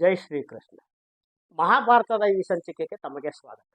ಜೈ ಶ್ರೀಕೃಷ್ಣ. ಮಹಾಭಾರತದ ಈ ಸಂಚಿಕೆಗೆ ತಮಗೆ ಸ್ವಾಗತ.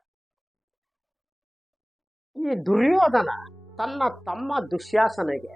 ಈ ದುರ್ಯೋಧನ ತನ್ನ ತಮ್ಮ ದುಶ್ಯಾಸನೆಗೆ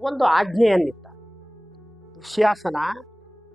ಒಂದು ಆಜ್ಞೆಯನ್ನಿತ್ತ ದುಶ್ಯಾಸನ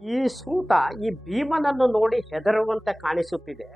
ಈ ಸೂತ, ಈ ಭೀಮನನ್ನು ನೋಡಿ ಹೆದರುವಂತೆ ಕಾಣಿಸುತ್ತಿದೆ.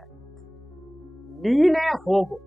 ನೀನೇ ಹೋಗು.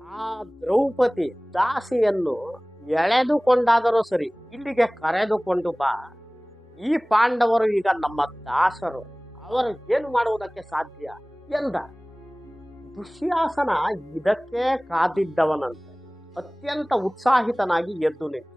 ಆ ದ್ರೌಪದಿ ದಾಸಿಯನ್ನು ಎಳೆದುಕೊಂಡಾದರೂ ಸರಿ, ಇಲ್ಲಿಗೆ ಕರೆದುಕೊಂಡು ಬಾ. ಈ ಪಾಂಡವರು ಈಗ ನಮ್ಮ ದಾಸರು. ಅವರು ಏನು ಮಾಡುವುದಕ್ಕೆ ಸಾಧ್ಯ ಎಂದ. ದುಶ್ಯಾಸನ ಇದಕ್ಕೆ ಕಾದಿದ್ದವನಂತೆ ಅತ್ಯಂತ ಉತ್ಸಾಹಿತನಾಗಿ ಎದ್ದು ನಿಂತ.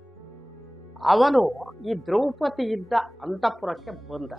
ಅವನು ಈ ದ್ರೌಪದಿ ಇದ್ದ ಅಂತಃಪುರಕ್ಕೆ ಬಂದ.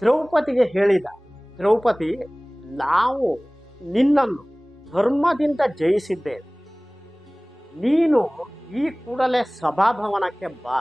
ದ್ರೌಪದಿಗೆ ಹೇಳಿದ, ದ್ರೌಪದಿ, ನಾವು ನಿನ್ನನ್ನು ಧರ್ಮದಿಂದ ಜಯಿಸಿದ್ದೇವೆ. ನೀನು ಈ ಕೂಡಲೇ ಸಭಾಭವನಕ್ಕೆ ಬಾ.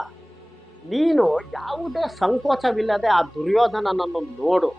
ನೀನು ಯಾವುದೇ ಸಂಕೋಚವಿಲ್ಲದೆ ಆ ದುರ್ಯೋಧನನನ್ನು ನೋಡು,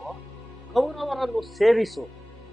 ಕೌರವರನ್ನು ಸೇವಿಸು,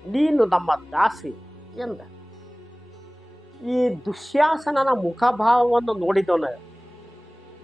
ನೀನು ನಮ್ಮ ದಾಸಿ ಎಂದ. ಈ ದುಶ್ಯಾಸನನ ಮುಖಭಾವವನ್ನು ನೋಡಿದವನು,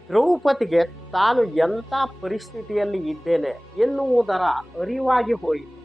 ದ್ರೌಪದಿಗೆ ತಾನು ಎಂಥ ಪರಿಸ್ಥಿತಿಯಲ್ಲಿ ಇದ್ದೇನೆ ಎನ್ನುವುದರ ಅರಿವಾಗಿ ಹೋಯಿತು.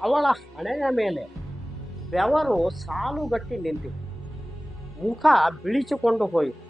ಅವಳ ಹಣೆಯ ಮೇಲೆ ಬೆವರು ಸಾಲುಗಟ್ಟಿ ನಿಂತಿತು. ಮುಖ ಬಿಳಿಚಿಕೊಂಡು ಹೋಯಿತು.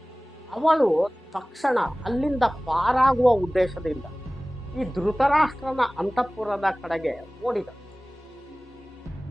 ಅವಳು ತಕ್ಷಣ ಅಲ್ಲಿಂದ ಪಾರಾಗುವ ಉದ್ದೇಶದಿಂದ ಈ ಧೃತರಾಷ್ಟ್ರನ ಅಂತಃಪುರದ ಕಡೆಗೆ ಓಡಿದ.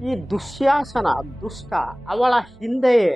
ಈ ದುಶ್ಯಾಸನ ದುಷ್ಟ ಅವಳ ಹಿಂದೆಯೇ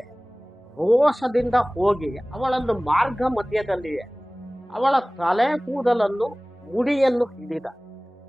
ರೋಷದಿಂದ ಹೋಗಿ ಅವಳನ್ನು ಮಾರ್ಗ ಮಧ್ಯದಲ್ಲಿಯೇ ಅವಳ ತಲೆ ಕೂದಲನ್ನು ಮುಡಿಯನ್ನು ಹಿಡಿದ.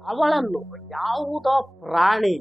ಅವಳನ್ನು ಯಾವುದೋ ಪ್ರಾಣಿ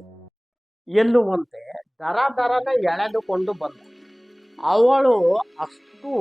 ಎನ್ನುವಂತೆ ದರ ದರನೆ ಎಳೆದುಕೊಂಡು ಬಂದ. ಅವಳು ಅಷ್ಟು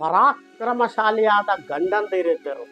ಪರಾಕ್ರಮಶಾಲಿಯಾದ ಗಂಡಂದಿರಿದ್ದರು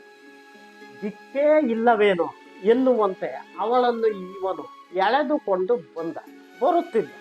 ದಿಕ್ಕೇ ಇಲ್ಲವೇನೋ ಎನ್ನುವಂತೆ ಅವಳನ್ನು ಇವನು ಎಳೆದುಕೊಂಡು ಬಂದ. ಬರುತ್ತಿದ್ದ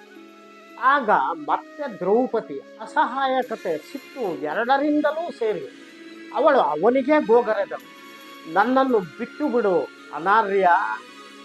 ಆಗ ಮತ್ತೆ ದ್ರೌಪದಿ ಅಸಹಾಯಕತೆ ಸಿಟ್ಟು ಎರಡರಿಂದಲೂ ಸೇರಿ ಅವಳು ಅವನಿಗೆ ಗೋಗರೆದಳು. ನನ್ನನ್ನು ಬಿಟ್ಟು ಬಿಡು ಅನಾರ್ಯ.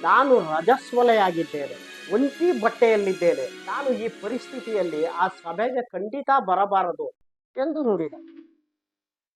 ನಾನು ರಜಸ್ವಲೆಯಾಗಿದ್ದೇನೆ, ಒಂಟಿ ಬಟ್ಟೆಯಲ್ಲಿದ್ದೇನೆ. ನಾನು ಈ ಪರಿಸ್ಥಿತಿಯಲ್ಲಿ ಆ ಸಭೆಗೆ ಖಂಡಿತ ಬರಬಾರದು ಎಂದು ನುಡಿದ.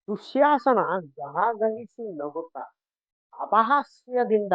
ದುಶ್ಯಾಸನ ಜಾಗರಿಸಿ ನಗುತ್ತ ಅಪಹಾಸ್ಯದಿಂದ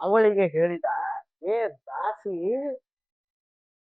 ಅವಳಿಗೆ ಹೇಳಿದ, ಏ ದಾಸಿ,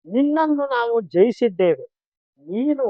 ನಿನ್ನನ್ನು ನಾವು ಜಯಿಸಿದ್ದೇವೆ. ನೀನು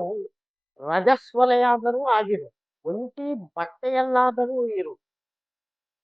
ರಜಸ್ವಲೆಯಾದರೂ ಆಗಿರು, ಒಂಟಿ ಬಟ್ಟೆಯಲ್ಲಾದರೂ ಇರು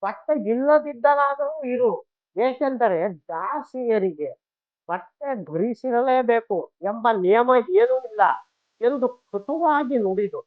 ಬಟ್ಟೆ ಇಲ್ಲದಿದ್ದಲಾದರೂ ಇರು. ಏಕೆಂದರೆ ದಾಸಿಯರಿಗೆ ಬಟ್ಟೆ ಧರಿಸಿರಲೇಬೇಕು ಎಂಬ ನಿಯಮ ಏನೂ ಇಲ್ಲ ಎಂದು ಕೃತುವಾಗಿ ನುಡಿದು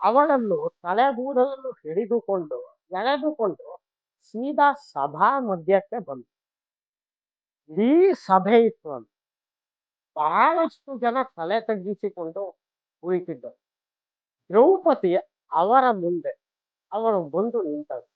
ಅವಳನ್ನು ತಲೆಗೂದಲನ್ನು ಹಿಡಿದುಕೊಂಡು ಎಳೆದುಕೊಂಡು ಸೀದಾ ಸಭಾ ಮಧ್ಯಕ್ಕೆ ಬಂದು. ಇಡೀ ಸಭೆ ಇತ್ತು ಅಂತ ಬಹಳಷ್ಟು ಜನ ತಲೆ ತಗ್ಗಿಸಿಕೊಂಡು ಕುಳಿತಿದ್ದರು. ದ್ರೌಪದಿ ಅವರ ಮುಂದೆ ಅವರು ಬಂದು ನಿಂತರು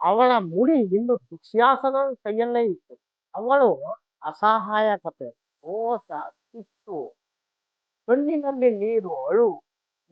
ಅವಳ ಮುಡಿ ಇನ್ನು ದುಶ್ಯಾಸನ ಕೈಯಲ್ಲೇ ಇತ್ತು. ಅವಳು ಅಸಹಾಯಕತೆ ರೋಷ ಕಿತ್ತು, ಕಣ್ಣಿನಲ್ಲಿ ನೀರು, ಅಳು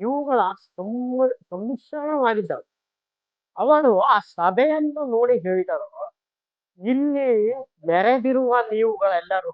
ಇವುಗಳ ಸಮ್ಮ ಸಮ್ಮಿಶ್ರಣವಾಗಿದ್ದಳು ಅವಳು ಆ ಸಭೆಯನ್ನು ನೋಡಿ ಹೇಳಿದರು ಇಲ್ಲಿ ನೆರೆದಿರುವ ನೀವುಗಳೆಲ್ಲರೂ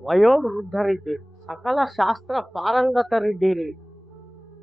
ವಯೋವೃದ್ಧರಿದ್ದೀರಿ. ಸಕಲ ಶಾಸ್ತ್ರ ಪಾರಂಗತರಿದ್ದೀರಿ.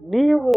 ನೀವು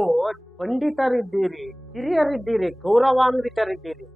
ಪಂಡಿತರಿದ್ದೀರಿ, ಹಿರಿಯರಿದ್ದೀರಿ, ಗೌರವಾನ್ವಿತರಿದ್ದೀರಿ.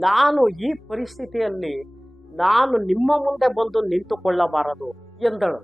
ನಾನು ಈ ಪರಿಸ್ಥಿತಿಯಲ್ಲಿ ನಾನು ನಿಮ್ಮ ಮುಂದೆ ಬಂದು ನಿಂತುಕೊಳ್ಳಬಾರದು ಎಂದಳು.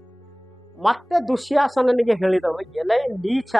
ಮತ್ತೆ ದುಶ್ಯಾಸನನಿಗೆ ಹೇಳಿದಳು, ಎಲೆ, ನೀಚ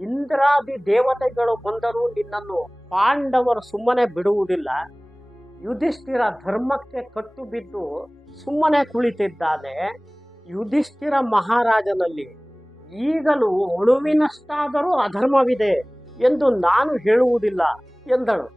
ಇಂದ್ರಾದಿ ದೇವತೆಗಳು ಬಂದರೂ ನಿನ್ನನ್ನು ಪಾಂಡವರು ಸುಮ್ಮನೆ ಬಿಡುವುದಿಲ್ಲ. ಯುಧಿಷ್ಠಿರ ಧರ್ಮಕ್ಕೆ ಕಟ್ಟು ಬಿದ್ದು ಸುಮ್ಮನೆ ಕುಳಿತಿದ್ದಾನೆ. ಯುಧಿಷ್ಠಿರ ಮಹಾರಾಜನಲ್ಲಿ ಈಗಲೂ ಅಣುವಿನಷ್ಟಾದರೂ ಅಧರ್ಮವಿದೆ ಎಂದು ನಾನು ಹೇಳುವುದಿಲ್ಲ ಎಂದಳು.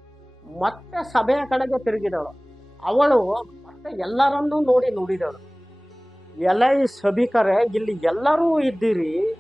ಮತ್ತೆ ಸಭೆಯ ಕಡೆಗೆ ತಿರುಗಿದಳು. ಅವಳು ಮತ್ತೆ ಎಲ್ಲರನ್ನೂ ನೋಡಿ ನುಡಿದಳು. ಎಲೈ ಸಭಿಕರೇ, ಇಲ್ಲಿ ಎಲ್ಲರೂ ಇದ್ದೀರಿ.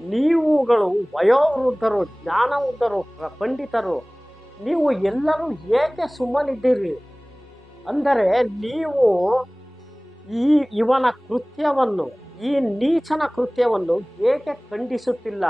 ನೀವುಗಳು ವಯೋವೃದ್ಧರು, ಜ್ಞಾನವೃದ್ಧರು ಪ್ರ- ಪಂಡಿತರು, ನೀವು ಎಲ್ಲರೂ ಏಕೆ ಸುಮ್ಮನಿದ್ದೀರಿ? ಅಂದರೆ ನೀವು ಈ ಇವನ ಕೃತ್ಯವನ್ನು, ಈ ನೀಚನ ಕೃತ್ಯವನ್ನು ಏಕೆ ಖಂಡಿಸುತ್ತಿಲ್ಲ?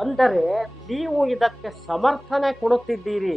ಅಂದರೆ ನೀವು ಇದಕ್ಕೆ ಸಮರ್ಥನೆ ಕೊಡುತ್ತಿದ್ದೀರಿ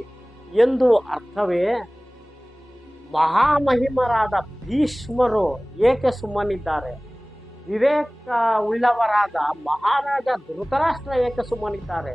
ಎಂದು ಅರ್ಥವೇ? ಮಹಾಮಹಿಮರಾದ ಭೀಷ್ಮರು ಏಕೆ ಸುಮ್ಮನಿದ್ದಾರೆ? ವಿವೇಕ ಉಳ್ಳವರಾದ ಮಹಾರಾಜ ಧೃತರಾಷ್ಟ್ರ ಏಕೆ ಸುಮ್ಮನಿದ್ದಾರೆ?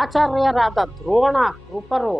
ಆಚಾರ್ಯರಾದ ದ್ರೋಣ ಕೃಪರು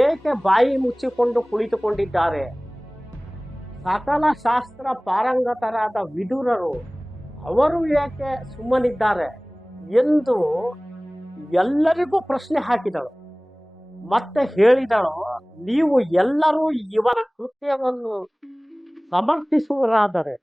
ಏಕೆ ಬಾಯಿ ಮುಚ್ಚಿಕೊಂಡು ಕುಳಿತುಕೊಂಡಿದ್ದಾರೆ? ಸಕಲ ಶಾಸ್ತ್ರ ಪಾರಂಗತರಾದ ವಿದುರರು ಅವರು ಏಕೆ ಸುಮ್ಮನಿದ್ದಾರೆ ಎಂದು ಎಲ್ಲರಿಗೂ ಪ್ರಶ್ನೆ ಹಾಕಿದಳು. ಮತ್ತೆ ಹೇಳಿದಳು, ನೀವು ಎಲ್ಲರೂ ಇವರ ಕೃತ್ಯವನ್ನು ಸಮರ್ಥಿಸುವರಾದರೆ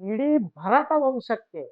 ಇಡೀ ಭರತ ವಂಶಕ್ಕೆ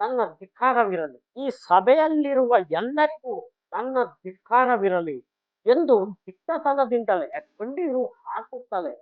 ನನ್ನ ಧಿಕ್ಕಾರವಿರಲಿ, ಈ ಸಭೆಯಲ್ಲಿರುವ ಎಲ್ಲರಿಗೂ ನನ್ನ ಧಿಕ್ಕಾರವಿರಲಿ ಎಂದು ದಿಟ್ಟತನದಿಂದಲೇ ಕಣ್ಣೀರು ಹಾಕುತ್ತಲೇ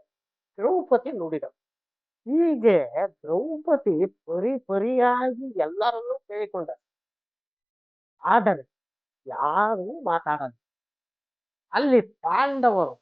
ದ್ರೌಪದಿ ನುಡಿದ ಹೀಗೆ ದ್ರೌಪದಿ ಪರಿ ಪರಿಯಾಗಿ ಎಲ್ಲರನ್ನೂ ಕೇಳಿಕೊಂಡ. ಆದರೆ ಯಾರೂ ಮಾತಾಡಲಿ ಅಲ್ಲಿ ಪಾಂಡವರು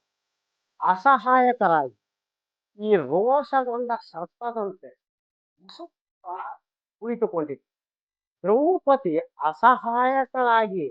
ಅಸಹಾಯಕರಾಗಿ ಈ ರೋಷಗೊಂಡ ಸರ್ಪದಂತೆ ಸುತ್ತ ಕುಳಿತುಕೊಂಡಿತ್ತು ದ್ರೌಪದಿ ಅಸಹಾಯಕರಾಗಿ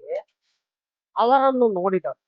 ಅವರನ್ನು ನೋಡಿದರು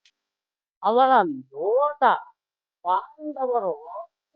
ಅವರ ನೋಟ ಪಾಂಡವರು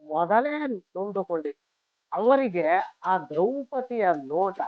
ಮೊದಲೇ ನೊಂದುಕೊಂಡಿತ್ತು ಅವರಿಗೆ ಆ ದ್ರೌಪದಿಯ ನೋಟ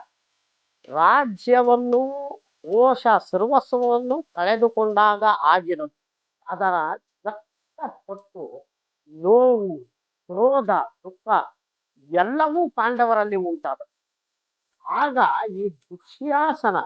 ರಾಜ್ಯವನ್ನು ಕೋಶ ಸರ್ವಸ್ವವನ್ನು ಕಳೆದುಕೊಂಡಾಗ ಆಗಿರೋದು ಅದರ ಪಟ್ಟು ನೋವು ಕ್ರೋಧ ದುಃಖ ಎಲ್ಲವೂ ಪಾಂಡವರಲ್ಲಿ ಉಂಟಾದ. ಆಗ ಈ ದುಶ್ಯಾಸನ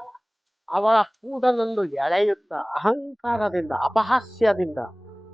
ಅವರ ಕೂದಲನ್ನು ಎಳೆಯುತ್ತ ಅಹಂಕಾರದಿಂದ, ಅಪಹಾಸ್ಯದಿಂದ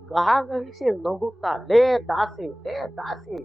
ಗಾಗರಿಸಿ ನಗುತ್ತಾ, ಲೇ ದಾಸಿ ಲೇ ದಾಸಿ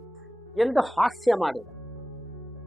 ಎಂದು ಹಾಸ್ಯ ಮಾಡಿದ.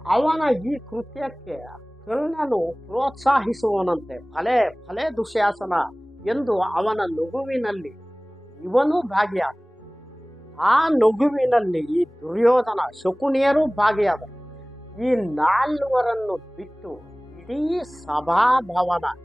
ಅವನ ಈ ಕೃತ್ಯಕ್ಕೆ ಕರ್ಣನು ಪ್ರೋತ್ಸಾಹಿಸುವನಂತೆ, ಫಲೆ ಫಲೆ ದುಶ್ಯಾಸನ ಎಂದು ಅವನ ನಗುವಿನಲ್ಲಿ ಇವನೂ ಭಾಗಿಯಾದ. ಆ ನಗುವಿನಲ್ಲಿ ಈ ದುರ್ಯೋಧನ ಶಕುನಿಯರು ಭಾಗಿಯಾದರು. ಈ ನಾಲ್ವರನ್ನು ಬಿಟ್ಟು ಇಡೀ ಸಭಾಭವನ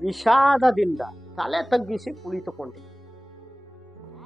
ವಿಷಾದದಿಂದ ತಲೆ ತಗ್ಗಿಸಿ ಕುಳಿತುಕೊಂಡಿದೆ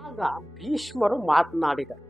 ಆಗ ಭೀಷ್ಮರು ಮಾತನಾಡಿದರು.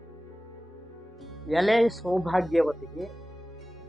ಎಲೆ ಸೌಭಾಗ್ಯವತಿಗೆ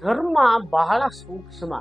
ಧರ್ಮ ಬಹಳ ಸೂಕ್ಷ್ಮ.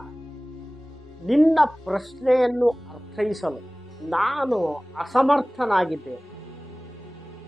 ನಿನ್ನ ಪ್ರಶ್ನೆಯನ್ನು ಅರ್ಥೈಸಲು ನಾನು ಅಸಮರ್ಥನಾಗಿದ್ದೇನೆ.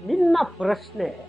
ನಿನ್ನ ಪ್ರಶ್ನೆ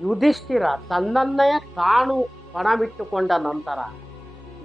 ಯುಧಿಷ್ಠಿರ ತನ್ನನ್ನೇ ತಾನು ಪಣವಿಟ್ಟುಕೊಂಡ ನಂತರ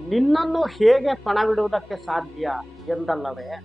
ನಿನ್ನನ್ನು ಹೇಗೆ ಪಣವಿಡುವುದಕ್ಕೆ ಸಾಧ್ಯ ಎಂದಲ್ಲವೇ?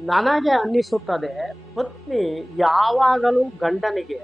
ನನಗೆ ಅನ್ನಿಸುತ್ತದೆ, ಪತ್ನಿ ಯಾವಾಗಲೂ ಗಂಡನಿಗೆ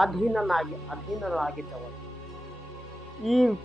ಅಧೀನನಾಗಿ ಅಧೀನರಾಗಿದ್ದವಳು. ಈ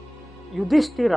ಯುಧಿಷ್ಠಿರ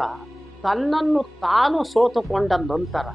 ತನ್ನನ್ನು ತಾನು ಸೋತುಕೊಂಡ ನಂತರ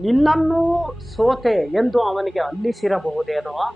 ನಿನ್ನನ್ನೂ ಸೋತೆ ಎಂದು ಅವನಿಗೆ ಅಲ್ಲಿಸಿರಬಹುದೇನೋ?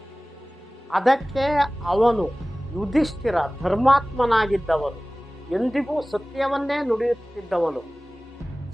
ಅದಕ್ಕೆ ಅವನು ಯುಧಿಷ್ಠಿರ ಧರ್ಮಾತ್ಮನಾಗಿದ್ದವನು. ಎಂದಿಗೂ ಸತ್ಯವನ್ನೇ ನುಡಿಯುತ್ತಿದ್ದವನು.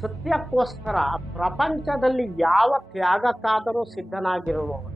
ಸತ್ಯಕ್ಕೋಸ್ಕರ ಪ್ರಪಂಚದಲ್ಲಿ ಯಾವ ತ್ಯಾಗಕ್ಕಾದರೂ ಸಿದ್ಧನಾಗಿರುವವನು.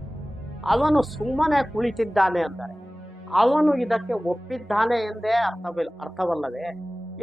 ಅವನು ಸುಮ್ಮನೆ ಕುಳಿತಿದ್ದಾನೆ ಅಂದರೆ, ಅವನು ಇದಕ್ಕೆ ಒಪ್ಪಿದ್ದಾನೆ ಎಂದೇ ಅರ್ಥವಿಲ್ಲ ಅರ್ಥವಲ್ಲವೇ?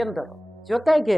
ಎಂದರು. ಜೊತೆಗೆ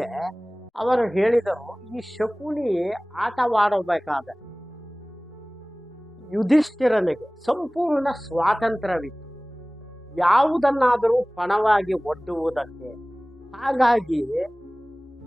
ಅವರು ಹೇಳಿದರು, ಈ ಶಕುನಿ ಆಟವಾಡಬೇಕಾದ ಯುಧಿಷ್ಠಿರನಿಗೆ ಸಂಪೂರ್ಣ ಸ್ವಾತಂತ್ರ್ಯವಿತ್ತು. ಯಾವುದನ್ನಾದರೂ ಪಣವಾಗಿ ಒಡ್ಡುವುದಕ್ಕೆ. ಹಾಗಾಗಿ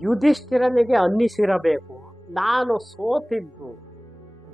ಯುಧಿಷ್ಠಿರನಿಗೆ ಅನ್ನಿಸಿರಬೇಕು, ನಾನು ಸೋತಿದ್ದು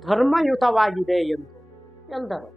ಧರ್ಮಯುತವಾಗಿದೆ ಎಂದು ಎಂದರು.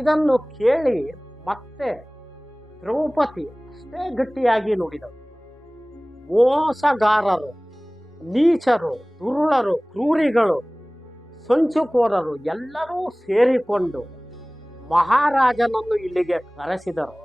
ಇದನ್ನು ಕೇಳಿ ಮತ್ತೆ ದ್ರೌಪದಿ ಅಷ್ಟೇ ಗಟ್ಟಿಯಾಗಿ ನುಡಿದಳು ಮೋಸಗಾರರು, ನೀಚರು, ದುರುಳರು, ಕ್ರೂರಿಗಳು, ಸಂಚುಕೋರರು ಎಲ್ಲರೂ ಸೇರಿಕೊಂಡು ಮಹಾರಾಜನನ್ನು ಇಲ್ಲಿಗೆ ಕರೆಸಿದರು.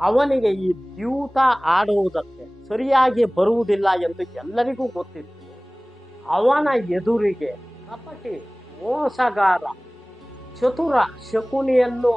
ಅವನಿಗೆ ಈ ದ್ಯೂತ ಆಡುವುದಕ್ಕೆ ಸರಿಯಾಗಿ ಬರುವುದಿಲ್ಲ ಎಂದು ಎಲ್ಲರಿಗೂ ಗೊತ್ತಿತ್ತು. ಅವನ ಎದುರಿಗೆ ಕಪಟಿ, ಮೋಸಗಾರ, ಚತುರ ಶಕುನಿಯನ್ನು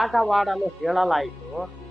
ಆಟವಾಡಲು ಹೇಳಲಾಯಿತು.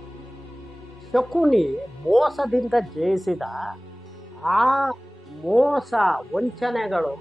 ಶಕುನಿ ಮೋಸದಿಂದ ಜಯಿಸಿದ ಆ ಮೋಸ ವಂಚನೆಗಳು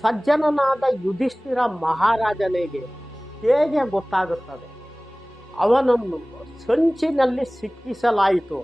ಸಜ್ಜನನಾದ ಯುಧಿಷ್ಠಿರ ಮಹಾರಾಜನಿಗೆ ಹೇಗೆ ಗೊತ್ತಾಗುತ್ತದೆ? ಅವನನ್ನು ಸಂಚಿನಲ್ಲಿ ಸಿಕ್ಕಿಸಲಾಯಿತು.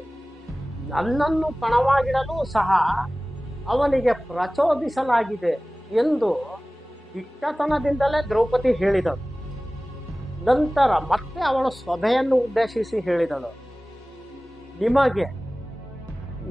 ನನ್ನನ್ನು ಪಣವಾಗಿಡಲು ಸಹ ಅವನಿಗೆ ಪ್ರಚೋದಿಸಲಾಗಿದೆ ಎಂದು ಇಟ್ಟತನದಿಂದಲೇ ದ್ರೌಪದಿ ಹೇಳಿದಳು ನಂತರ ಮತ್ತೆ ಅವಳು ಸಭೆಯನ್ನು ಉದ್ದೇಶಿಸಿ ಹೇಳಿದಳು. ನಿಮಗೆ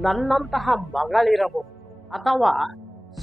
ನನ್ನಂತಹ ಮಗಳಿರಬಹುದು ಅಥವಾ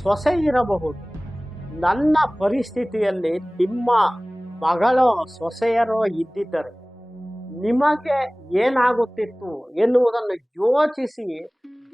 ಸೊಸೆ ಇರಬಹುದು, ನನ್ನ ಪರಿಸ್ಥಿತಿಯಲ್ಲಿ ನಿಮ್ಮ ಮಗಳೋ ಸೊಸೆಯರೋ ಇದ್ದಿದ್ದರೆ ನಿಮಗೆ ಏನಾಗುತ್ತಿತ್ತು ಎನ್ನುವುದನ್ನು ಯೋಚಿಸಿ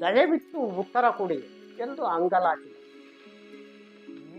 ದಯವಿಟ್ಟು ಉತ್ತರ ಕೊಡಿ ಎಂದು ಅಂಗಲಾಗಿದೆ.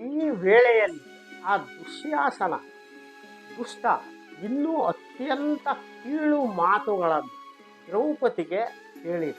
ಈ ವೇಳೆಯಲ್ಲಿ ಆ ದುಶ್ಯಾಸನ, ದುಷ್ಟ, ಇನ್ನೂ ಅತ್ಯಂತ ಕೀಳು ಮಾತುಗಳನ್ನು ದ್ರೌಪದಿಗೆ ಹೇಳಿದ.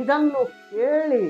ಇದನ್ನು ಕೇಳಿ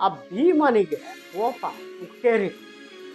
ಆ ಭೀಮನಿಗೆ ಕೋಪ ಉಕ್ಕೇರಿ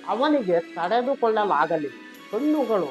ಅವನಿಗೆ ತಡೆದುಕೊಳ್ಳಲಾಗಲಿ. ಕಣ್ಣುಗಳು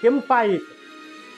ಕೆಂಪಾಯಿತು.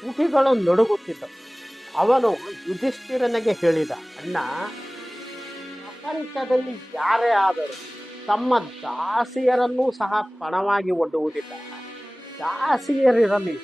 ಕುಟಿಗಳು ನಡುಗುತ್ತಿದ್ದವು. ಅವನು ಯುಧಿಷ್ಠಿರನಿಗೆ ಹೇಳಿದ, ಅಣ್ಣ ಪ್ರಪಂಚದಲ್ಲಿ ಯಾರೇ ಆದರೂ ತಮ್ಮ ದಾಸಿಯರನ್ನೂ ಸಹ ಪಣವಾಗಿ ಒಡ್ಡುವುದಿಲ್ಲ. ದಾಸಿಯರಿರಲಿ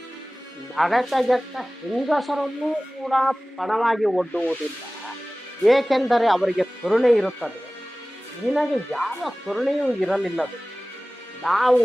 ನಡತೆಗೆಟ್ಟ ಹೆಂಗಸರನ್ನೂ ಕೂಡ ಪಣವಾಗಿ ಒಡ್ಡುವುದಿಲ್ಲ. ಏಕೆಂದರೆ ಅವರಿಗೆ ಕರುಣೆ ಇರುತ್ತದೆ. ನಿನಗೆ ಯಾವ ಕರುಣೆಯೂ ಇರಲಿಲ್ಲದು. ನಾವು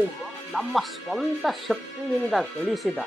ನಮ್ಮ ಸ್ವಂತ ಶಕ್ತಿಯಿಂದ ಗಳಿಸಿದ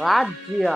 ರಾಜ್ಯ,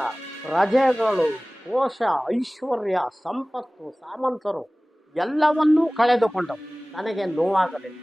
ಪ್ರಜೆಗಳು, ಕೋಶ, ಐಶ್ವರ್ಯ, ಸಂಪತ್ತು, ಸಾಮಂತರು ಎಲ್ಲವನ್ನೂ ಕಳೆದುಕೊಂಡವು. ನನಗೆ ನೋವಾಗಲಿಲ್ಲ.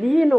ನೀನು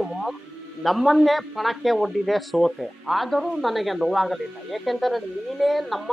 ನಮ್ಮನ್ನೇ ಪಣಕ್ಕೆ ಒಡ್ಡಿದೆ ಸೋತೆ. ಆದರೂ ನನಗೆ ನೋವಾಗಲಿಲ್ಲ. ಏಕೆಂದರೆ ನೀನೇ ನಮ್ಮ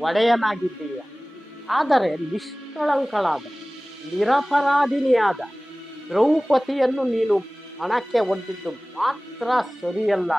ಒಡೆಯನಾಗಿದ್ದೀಯ. ಆದರೆ ನಿಷ್ಕಳಂಕಳಾದ, ನಿರಪರಾಧಿನಿಯಾದ ದ್ರೌಪದಿಯನ್ನು ನೀನು ಹಣಕ್ಕೆ ಒಡ್ಡಿದ್ದು ಮಾತ್ರ ಸರಿಯಲ್ಲ.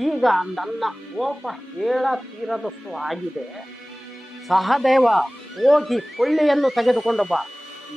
ಈಗ ನನ್ನ ಕೋಪ ಹೇಳ ತೀರದಷ್ಟು ಆಗಿದೆ. ಸಹದೇವ, ಹೋಗಿ ಕೊಳ್ಳಿಯನ್ನು ತೆಗೆದುಕೊಂಡು ಬಾ.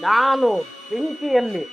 ನಾನು ಬೆಂಕಿಯಲ್ಲಿ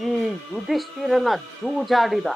ಈ ಯುಧಿಷ್ಠಿರನ ಜೂಜಾಡಿದ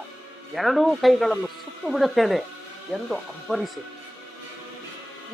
ಎರಡೂ ಕೈಗಳನ್ನು ಸುಟ್ಟು ಬಿಡುತ್ತೇನೆ ಎಂದು ಅಬ್ಬರಿಸಿ.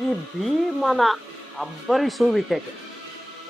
ಈ ಭೀಮನ ಅಬ್ಬರಿಸುವಿಕೆಗೆ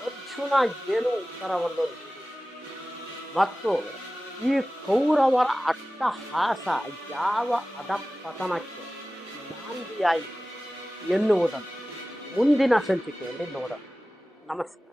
ಅರ್ಜುನ ಏನು ಉತ್ತರವನ್ನು ಮತ್ತು ಈ ಕೌರವರ ಅಟ್ಟಹಾಸ ಯಾವ ಅಧಪತನಕ್ಕೆ ನಾಂದಿಯಾಯಿತು ಎನ್ನುವುದನ್ನು ಮುಂದಿನ ಸಂಚಿಕೆಯಲ್ಲಿ ನೋಡೋಣ. ನಮಸ್ಕಾರ.